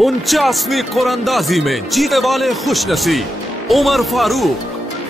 उनचासवीं कुरंदाजी में जीतने वाले खुश नसीब उमर फारूक,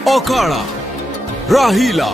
ओकाड़ा, राहीला,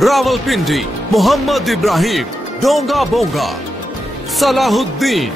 रावलपिंडी, मोहम्मद इब्राहिम, डोंगा बोंगा, सलाहुद्दीन,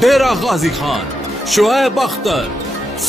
डेरा गाजी खान शुएब अख्तर,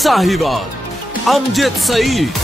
साहिवाल, अमजद सईद,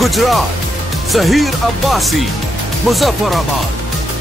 गुजरात, जहीर अब्बासी, मुजफ्फराबाद,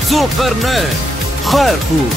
जुलकरनैन, खैरपुर,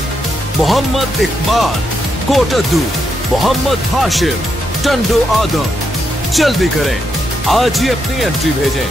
मोहम्मद इकबाल, कोटद्दू। मोहम्मद हाशिम, टंडो आदम। जल्दी करें। आज ही अपनी एंट्री भेजें।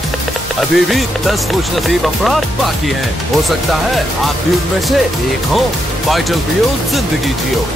अभी भी दस खुश नसीब अफराद बाकी हैं। हो सकता है आप भी उनमें से एक हो। वाइटल ज़िंदगी जियो।